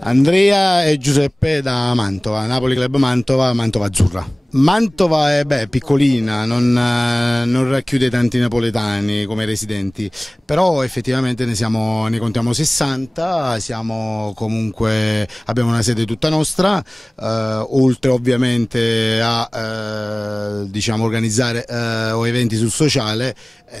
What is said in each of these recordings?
Andrea e Giuseppe da Mantova, Napoli Club Mantova, Mantova Azzurra. Mantova è beh, piccolina, non, eh, non, racchiude tanti napoletani come residenti, però effettivamente ne, siamo, ne contiamo 60, siamo comunque, abbiamo una sede tutta nostra, eh, oltre ovviamente a eh, diciamo, organizzare eh, eventi sul sociale, è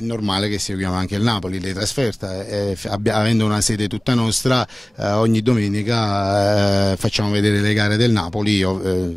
normale che seguiamo anche il Napoli, le trasferte, avendo una sede tutta nostra, eh, ogni domenica eh, facciamo vedere le gare del Napoli,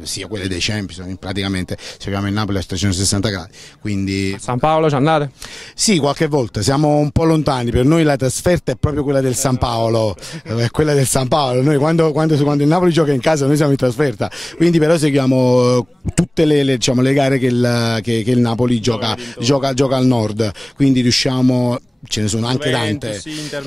sia quelle dei Champions, in pratica praticamente. Seguiamo il Napoli a 360 gradi. Quindi... A San Paolo ci andate? Sì, qualche volta, siamo un po' lontani, per noi la trasferta è proprio quella del San Paolo, è quella del San Paolo, noi quando, quando, quando il Napoli gioca in casa noi siamo in trasferta, quindi però seguiamo tutte le, le, diciamo, le gare che il, che, che il Napoli gioca, gioca, gioca al nord, quindi riusciamo ce ne sono anche tante. Inter,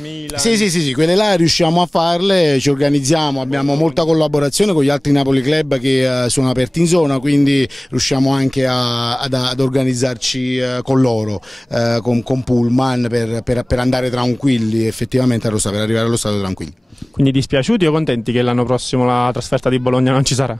Milan. Sì, sì, sì, sì, quelle là riusciamo a farle, ci organizziamo, abbiamo molta collaborazione con gli altri Napoli Club che uh, sono aperti in zona, quindi riusciamo anche a, ad, ad, organizzarci uh, con loro, uh, con, con, Pullman per, per, per, andare tranquilli effettivamente allo stato, per arrivare allo stato tranquilli. Quindi dispiaciuti o contenti che l'anno prossimo la trasferta di Bologna non ci sarà?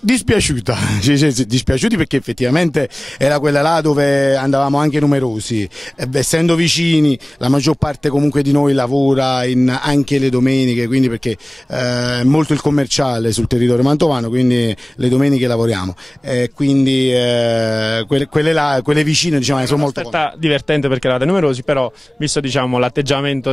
Dispiaciuta, dispiaciuti perché effettivamente era quella là dove andavamo anche numerosi, essendo vicini la maggior parte comunque di noi lavora in, anche le domeniche, quindi perché eh, è molto il commerciale sul territorio mantovano, quindi le domeniche lavoriamo, eh, quindi eh, quelle, quelle, là, quelle vicine diciamo, sono molto... È divertente perché eravate numerosi, però visto diciamo, l'atteggiamento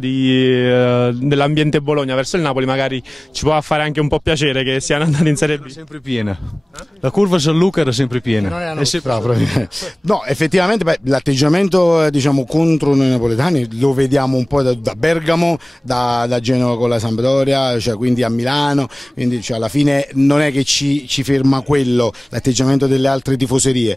eh, dell'ambiente Bologna verso il Napoli magari ci può fare anche un po' piacere che siano andati in Serie B. Sempre piena piena. La curva San Luca era sempre piena. È sempre... no, effettivamente l'atteggiamento diciamo, contro noi napoletani lo vediamo un po' da, da Bergamo, da, da, Genova con la Sampdoria, cioè quindi a Milano, quindi cioè, alla fine non è che ci, ci ferma quello, l'atteggiamento delle altre tifoserie.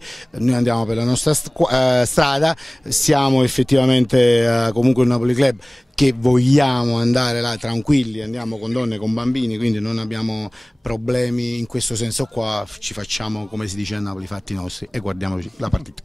Noi andiamo per la nostra eh, strada, siamo effettivamente eh, comunque un Napoli Club che vogliamo andare là tranquilli, andiamo con donne, con bambini, quindi non abbiamo problemi in questo senso qua, ci facciamo come si dice a Napoli, fatti nostri e guardiamo la partita.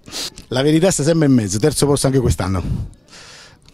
La verità sta sempre in mezzo, terzo posto anche quest'anno.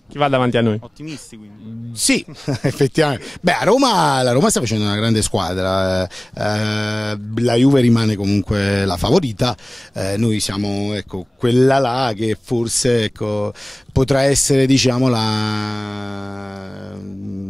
Chi va davanti a noi? Ottimisti quindi. Sì, effettivamente. Beh, a Roma, la Roma sta facendo una grande squadra, eh, la Juve rimane comunque la favorita, eh, noi siamo ecco, quella là che forse ecco, potrà essere diciamo, la,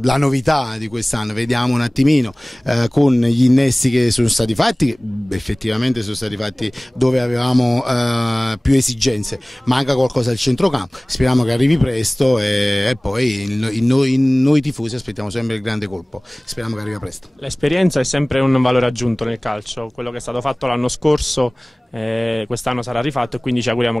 la novità di quest'anno, vediamo un attimino eh, con gli innesti che sono stati fatti, effettivamente sono stati fatti dove avevamo eh, più esigenze, manca qualcosa al centrocampo, speriamo che arrivi presto e, e poi in, in, noi, in, noi, tifosi aspettiamo sempre il grande colpo, speriamo che arrivi presto. L'esperienza è sempre un valore aggiunto nel calcio, quello che è stato fatto l'anno scorso eh, quest'anno sarà rifatto e quindi ci auguriamo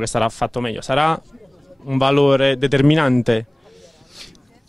che sarà fatto meglio, sarà un valore determinante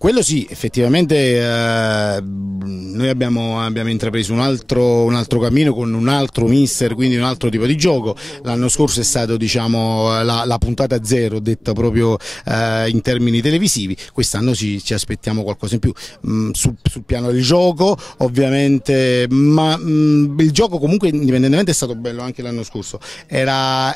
quello sì, effettivamente eh, noi abbiamo, abbiamo intrapreso un altro, un altro, cammino con un altro mister, quindi un altro tipo di gioco. L'anno scorso è stato diciamo, la, la, puntata zero, detta proprio eh, in termini televisivi, quest'anno ci, ci, aspettiamo qualcosa in più. Mm, sul, sul, piano del gioco, ovviamente, ma mm, il gioco comunque indipendentemente è stato bello anche l'anno scorso, Era,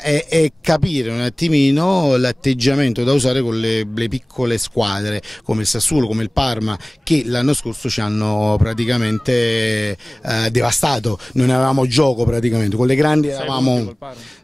è, è, capire un attimino l'atteggiamento da usare con le, le piccole squadre come il Sassuolo Sassuolo come il Parma che l'anno scorso ci hanno praticamente eh, devastato, non avevamo gioco praticamente, con le grandi eravamo,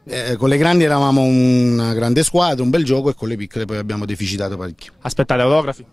eh, con le grandi eravamo una grande squadra, un bel gioco e con le piccole poi abbiamo deficitato parecchio. Aspettate autografi?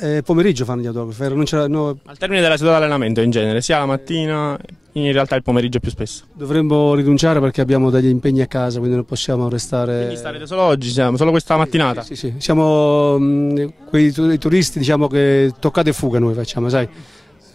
Eh, pomeriggio fanno gli autografi. No... Al termine della seduta di allenamento in genere, sia la mattina, in realtà il pomeriggio più spesso. Dovremmo rinunciare perché abbiamo degli impegni a casa, quindi non possiamo restare. Quindi starete solo oggi, siamo, solo questa mattinata? Sì, sì, sì. siamo mh, mm, quei turisti diciamo che toccate e fuga noi facciamo, sai?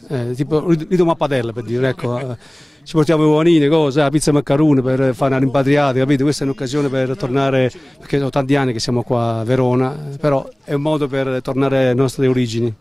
Eh, tipo Rito Mappadella per dire, ecco. Eh, ci portiamo i uovanini, cose, la pizza e maccarone per fare una rimpatriata, capite? Questa è un'occasione per tornare, perché sono tanti anni che siamo qua a Verona, però è un modo per tornare alle nostre origini.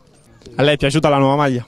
A lei è piaciuta la nuova maglia?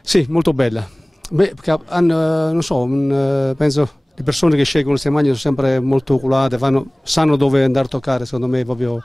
Sì, molto bella. Beh, perché hanno, non so, un, penso le persone che scelgono queste maglie sono sempre molto oculate, fanno, sanno dove andare a toccare, secondo me, proprio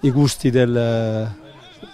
i gusti del,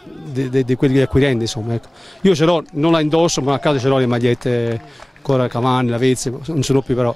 di, quelli acquirenti. Insomma, ecco. Io ce l'ho, non la indosso, ma a casa ce l'ho le magliette ancora Cavani, Lavezzi, non ce l'ho più però.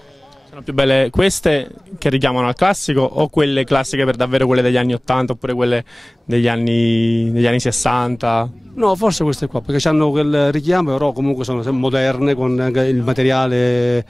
Sono più belle queste che richiamano al classico o quelle classiche per davvero quelle degli anni 80 oppure quelle degli anni, degli anni 60? No, forse queste qua, perché hanno quel richiamo, però comunque sono moderne con il materiale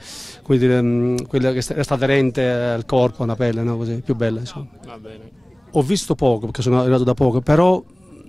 dire, mm, quello che resta aderente al corpo, alla pelle, no? Così, più bella insomma. Va bene. Ho visto poco perché sono arrivato da poco, però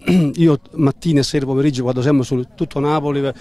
io mattina, sera, pomeriggio guardo sempre su tutto Napoli,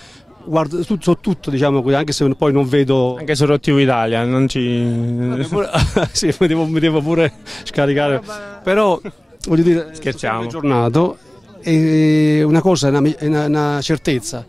guardo tutto, tutto diciamo, anche se poi non vedo... Anche su Rottivo Italia, non ci... Pure... sì, mi devo, mi devo, pure scaricare, però voglio dire, scherziamo. Giornato, e una cosa è una, una, certezza.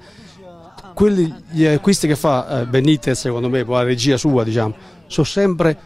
Quelli, gli acquisti che fa eh, Benitez, secondo me, con la regia sua, diciamo, sono sempre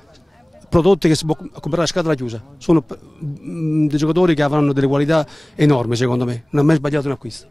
prodotti che si può comprare a scatola chiusa. Sono mm, dei giocatori che avranno delle qualità enormi, secondo me. Non ha mai sbagliato un acquisto.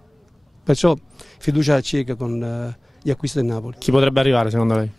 Perciò fiducia cieca con eh, gli acquisti del Napoli. Chi potrebbe arrivare, secondo lei?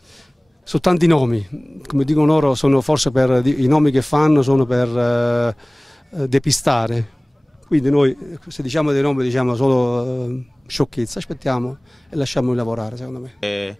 Sono tanti nomi, come dicono loro, sono forse per i nomi che fanno sono per eh, eh depistare quindi noi se diciamo dei nomi diciamo solo eh, sciocchezza, aspettiamo e lasciamoli lavorare secondo me. E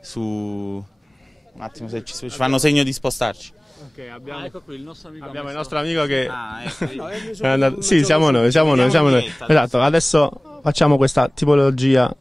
su un attimo se ci, ci fanno segno di spostarci. Ok, abbiamo, ah, ecco qui, il nostro amico, abbiamo il nostro amico che ah, ecco. è andato, sì, siamo noi, siamo noi, siamo noi. Esatto, adesso facciamo questa tipologia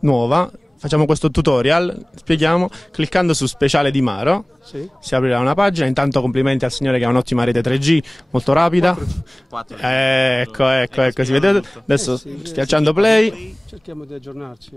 nuova facciamo questo tutorial, spieghiamo, cliccando su speciale di Maro, sì. si aprirà una pagina, intanto complimenti al signore che ha un'ottima rete 3G, molto rapida, 4, 4, eh, ecco, ecco, ecco, si vede, adesso eh sì, schiacciando play, cerchiamo di aggiornarci,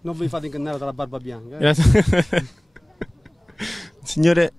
non vi fate ingannare dalla barba bianca. Eh. signore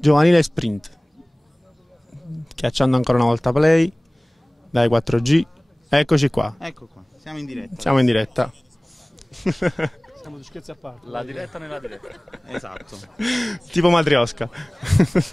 giovanile sprint, schiacciando ancora una volta play, dai 4G, eccoci qua. Ecco qua, siamo in diretta. Siamo in diretta. Siamo di scherzi a parte. La diretta nella diretta. esatto. tipo matriosca.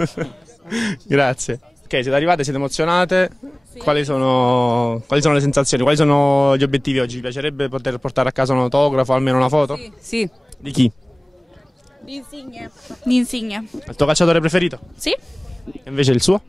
Grazie. Ok, siete arrivate, siete emozionate. Sì. Quali, sono, quali, sono, le sensazioni? Quali sono gli obiettivi oggi? Vi piacerebbe poter portare a casa un autografo, almeno una foto? Sì. sì. Di chi? Di Insigne. Di Insigne. Il tuo calciatore preferito? Sì. E invece il suo?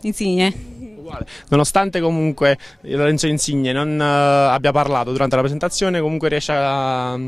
Insigne uguale. Nonostante comunque Lorenzo Insigne non uh, abbia parlato durante la presentazione, comunque riesce a,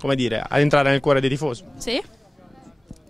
come dire, ad entrare nel cuore dei tifosi. Sì.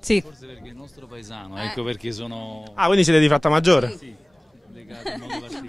Sì. Forse perché è il nostro paesano, eh. ecco perché sono... Ah, quindi siete di Frattamaggiore? Sì.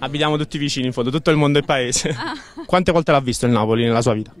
Abitiamo tutti vicini in fondo, tutto il mondo è paese. Ah. Quante volte l'ha visto il Napoli nella sua vita?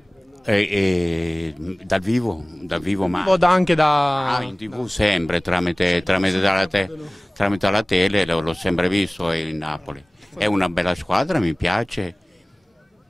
Eh, eh, dal vivo, dal vivo ma anche da... Ah, in tv sempre, tramite, tramite, la, te, tramite la tele, l'ho sempre visto in Napoli. È una bella squadra, mi piace.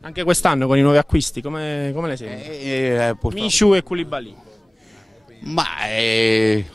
Anche quest'anno con i nuovi acquisti, come, come le senti? Eh, eh, Mishu e Koulibaly. Ma eh,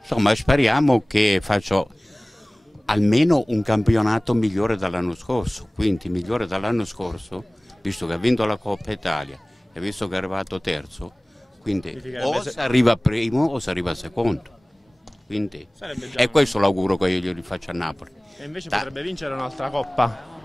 insomma speriamo che faccia almeno un campionato migliore dell'anno scorso, quindi migliore dell'anno scorso, visto che ha vinto la Coppa Italia e visto che è arrivato terzo, quindi o si arriva primo o si arriva secondo. Quindi, è questo l'augurio che io gli faccio a Napoli. E invece da. potrebbe vincere un'altra coppa.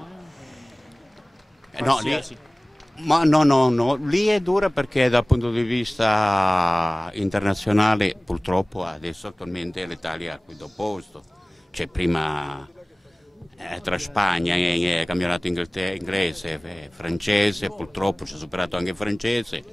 Eh, no, lì, ma no, no, no, lì è dura perché dal punto di vista internazionale purtroppo adesso attualmente l'Italia è al quinto posto. C'è prima eh, tra Spagna eh, campionato inglese, eh, francese, purtroppo ci ha superato anche il francese,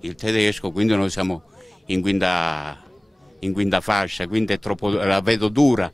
il tedesco, quindi noi siamo in quinta, in quinta fascia, quindi troppo, la vedo dura,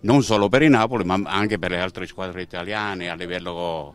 non solo per il Napoli ma anche per le altre squadre italiane a livello,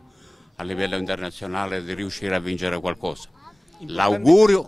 a livello internazionale di riuscire a vincere qualcosa. L'augurio,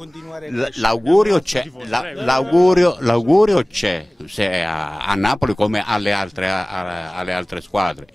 l'augurio c'è, l'augurio, l'augurio c'è a, a, Napoli come alle altre, a, alle altre squadre.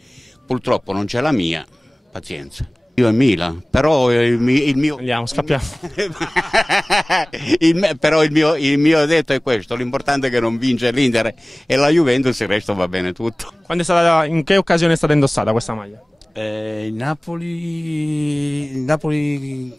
Purtroppo non c'è la mia, pazienza. Io e Milan, però il, il mio... Andiamo, scappiamo. il, però il mio, il mio, detto è questo, l'importante è che non vince l'Inter e la Juventus, il resto va bene tutto. Stata, in che occasione è stata indossata questa maglia? Eh, il Napoli... Il Napoli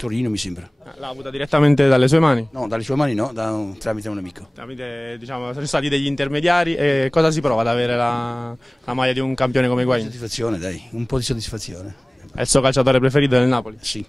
Torino mi sembra. Ah, l'ha avuta direttamente dalle sue mani? No, dalle sue mani no, da, tramite un amico. Tramite, diciamo, sono stati degli intermediari e cosa si prova ad avere la, la maglia di un campione come Guain? Soddisfazione, dai, un po' di soddisfazione. È il suo calciatore preferito del Napoli? Sì.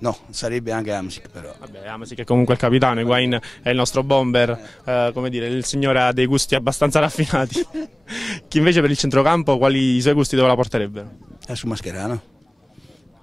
No, sarebbe anche Amsic però. Vabbè, Amsic è comunque il capitano, Higuain è il nostro bomber, eh, come dire, il signore ha dei gusti abbastanza raffinati. Chi invece per il centrocampo, quali i suoi gusti dove la porterebbero? È su Mascherano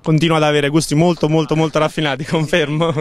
continua ad avere gusti molto molto molto raffinati, confermo.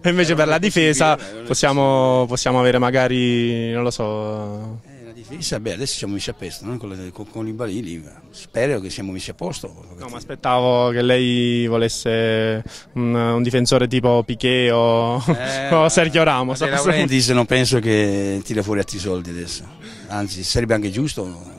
E invece per la difesa possiamo, possiamo avere magari, non lo so... Eh, difesa, beh, adesso siamo messi a posto no? con, le, con, con, i balini, spero che siamo messi a posto. No, ma aspettavo che lei volesse un, un difensore tipo Piquet o, eh, o Sergio Ramos. De Laurentiis non penso che tira fuori altri soldi adesso, anzi sarebbe anche giusto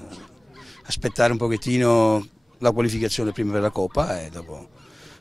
aspettare un pochettino la qualificazione prima per la Coppa e dopo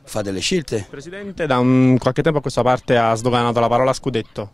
fare delle scelte. Presidente, da un, qualche tempo a questa parte ha sdoganato la parola scudetto.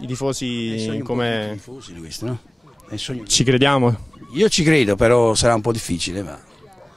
I tifosi come... Tifosi questo, no? Ci crediamo? Io ci credo, però sarà un po' difficile, ma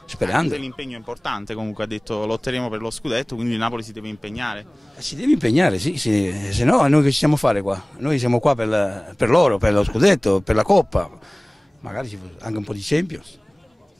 sperando. L'impegno è importante, comunque ha detto lotteremo per lo scudetto, quindi il Napoli si deve impegnare. Eh, si deve impegnare, sì, sì. se no noi che ci stiamo a fare qua? Noi siamo qua per, per loro, per lo scudetto, per la Coppa, magari anche un po' di Champions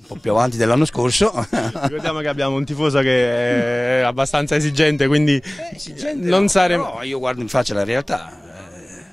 po' più avanti dell'anno scorso. Ricordiamo che abbiamo un tifoso che è abbastanza esigente, quindi eh, esigente non no, saremo... No, io guardo in faccia la realtà. Eh,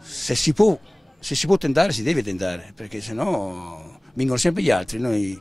se si può se si può tentare si deve tentare, perché sennò vincono sempre gli altri. Noi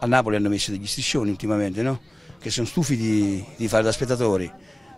a Napoli hanno messo degli striscioni ultimamente, no? che sono stufi di, di, fare da spettatori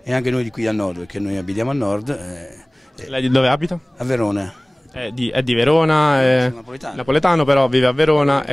e anche noi di qui a nord, perché noi abitiamo a nord. Eh, Lei di dove abita? A Verona. È di, è di Verona, è napoletano. napoletano. però vive a Verona.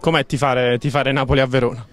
Com'è tifare, tifare Napoli a Verona?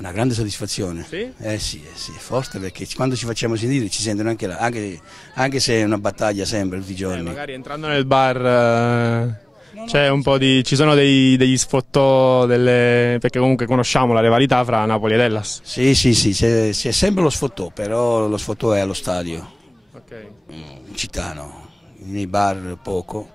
Una grande soddisfazione. Sì? Eh sì, eh sì, forte perché quando ci facciamo sentire ci sentono anche là, anche, anche se è una battaglia sempre tutti i giorni. Eh, magari entrando nel bar eh, c'è un po' di. ci sono dei, degli sfottò delle. perché comunque conosciamo la rivalità fra Napoli ed Hellas. Sì, sì, sì, c'è, sempre lo sfottò, però lo sfottò è allo stadio. Ok. In città no, nei bar poco,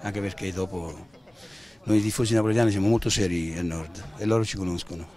anche perché dopo noi tifosi napoletani siamo molto seri al nord e loro ci conoscono.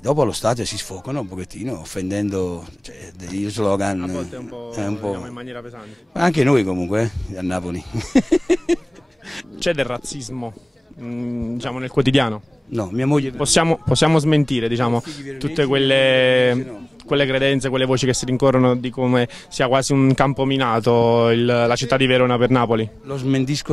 Dopo allo stadio si sfocano un pochettino offendendo cioè, degli slogan. A volte un po', un po'... Diciamo in maniera pesante. Ma anche noi comunque, eh, a Napoli. C'è del razzismo, mm, diciamo, nel quotidiano? No, mia moglie... Possiamo, possiamo smentire, diciamo, tutte quelle, quelle, credenze, quelle voci che si rincorrono di come sia quasi un campo minato il, la città di Verona per Napoli? Lo smentisco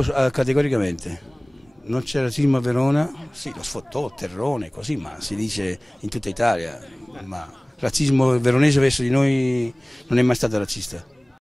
eh, categoricamente non c'è razzismo a Verona, sì, lo sfottò, terrone, così, ma si dice in tutta Italia, ma il razzismo veronese verso di noi non è mai stato razzista.